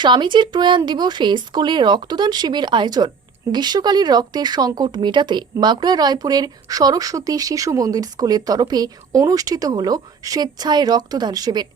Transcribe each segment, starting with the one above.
স্বামীজির প্রয়াণ দিবসে স্কুলে রক্তদান শিবির আয়োজন। গ্রীষ্মকালীন রক্তের সংকট মেটাতে বাঁকুড়া রায়পুরের সরস্বতী শিশু মন্দির স্কুলের তরফে অনুষ্ঠিত হল স্বেচ্ছায় রক্তদান শিবির।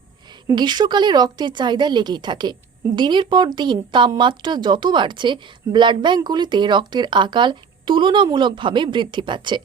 গ্রীষ্মকালে রক্তের চাহিদা লেগেই থাকে। দিনের পর দিন তাপমাত্রা যত বাড়ছে, ব্লাড ব্যাঙ্কগুলিতে রক্তের আকাল তুলনামূলকভাবে বৃদ্ধি পাচ্ছে।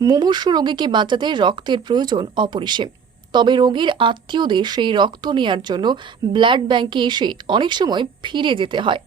মুমূর্ষু রোগীকে বাঁচাতে রক্তের প্রয়োজন অপরিসীম। তবে রোগীর আত্মীয়দের সেই রক্ত নেওয়ার জন্য ব্লাড ব্যাংকে এসে অনেক সময় ফিরে যেতে হয়।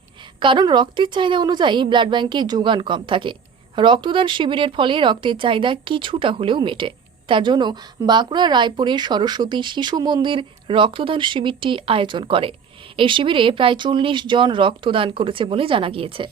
কারণ রক্তের চাহিদা অনুযায়ী ব্লাড ব্যাংকে যোগান কম থাকে। রক্তদান শিবিরের ফলে রক্তের চাহিদা কিছুটা হলেও মেটে। তার জন্য বাঁকুড়া, রায়পুরের সরস্বতী শিশু মন্দির রক্তদান শিবিরটি আয়োজন করে। এই শিবিরে প্রায় চল্লিশ জন রক্তদান করেছে বলে জানা গিয়েছে।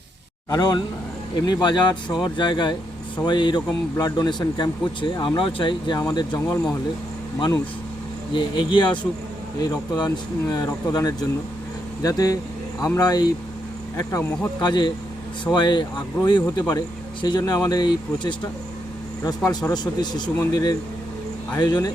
কারণ এমনি বাজার, শহর জায়গায় সবাই এইরকম ব্লাড ডোনেশন ক্যাম্প করছে। আমরাও চাই যে আমাদের জঙ্গলমহলে মানুষ যে এগিয়ে আসুক এই রক্তদান রক্তদানের জন্য, যাতে আমরা এই একটা মহৎ কাজে সবাই আগ্রহী হতে পারে। সেই জন্য আমাদের এই প্রচেষ্টা, রসপাল সরস্বতী শিশু মন্দিরের আয়োজনে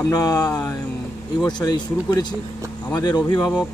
আমরা এই এই শুরু করেছি। আমাদের অভিভাবক,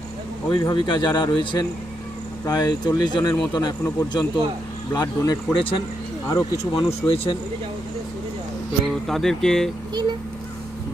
অভিভাবিকা যারা রয়েছেন, প্রায় চল্লিশ জনের মতন এখনও পর্যন্ত ব্লাড ডোনেট করেছেন। আরও কিছু মানুষ রয়েছেন। তো তাদেরকে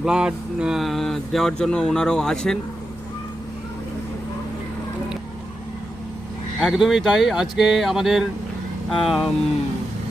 ব্লাড দেওয়ার জন্য ওনারাও আছেন। একদমই তাই। আজকে আমাদের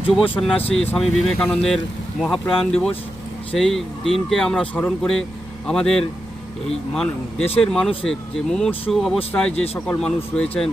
যুব সন্ন্যাসী স্বামী বিবেকানন্দের মহাপ্রাণ দিবস। সেই দিনকে আমরা স্মরণ করে আমাদের এই দেশের মানুষের যে মুমূর্ষু অবস্থায় যে সকল মানুষ রয়েছেন,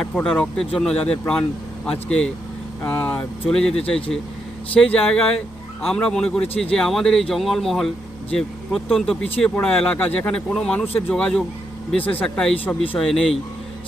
এক ফোঁটা রক্তের জন্য যাদের প্রাণ আজকে চলে যেতে চাইছে, সেই জায়গায় আমরা মনে করেছি যে আমাদের এই জঙ্গলমহল যে প্রত্যন্ত পিছিয়ে পড়া এলাকা যেখানে কোনো মানুষের যোগাযোগ বিশেষ একটা এইসব বিষয়ে নেই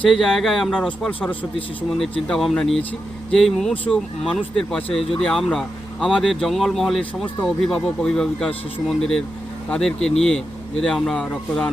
সেই জায়গায় আমরা রসপাল সরস্বতী শিশু মন্দির চিন্তাভাবনা নিয়েছি। যে এই মুমূর্ষু মানুষদের পাশে যদি আমরা আমাদের জঙ্গলমহলের সমস্ত অভিভাবক অভিভাবিকা শিশু মন্দিরের তাদেরকে নিয়ে যদি আমরা রক্তদান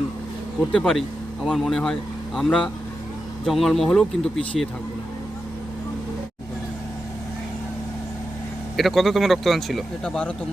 করতে পারি আমার মনে হয় আমরা জঙ্গলমহলেও কিন্তু পিছিয়ে থাকব না। এটা কততম রক্তদান ছিল? এটা বারোতম।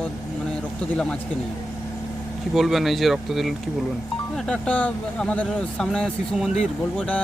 ও মানে রক্ত দিলাম আজকে নিয়ে। কি বলবেন এই যে রক্ত দিলেন কি বলবেন? এটা একটা আমাদের সামনে শিশু মন্দির বলব এটা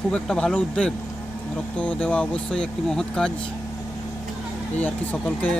খুব একটা ভালো উদ্যোগ। রক্ত দেওয়া অবশ্যই একটি মহৎ কাজ। এই আর কি সকলকে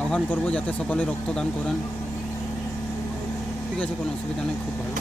আহ্বান করব যাতে সকলে রক্তদান করেন। ঠিক আছে কোনো অসুবিধা নেই খুব ভালো।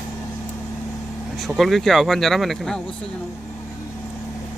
সকলকে কি আহ্বান জানাবেন এখানে? হ্যাঁ অবশ্যই জানাব।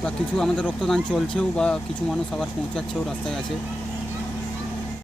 বা কিছু আমাদের রক্তদান চলছেও বা কিছু মানুষ আবার পৌঁছাচ্ছেও রাস্তায় আছে।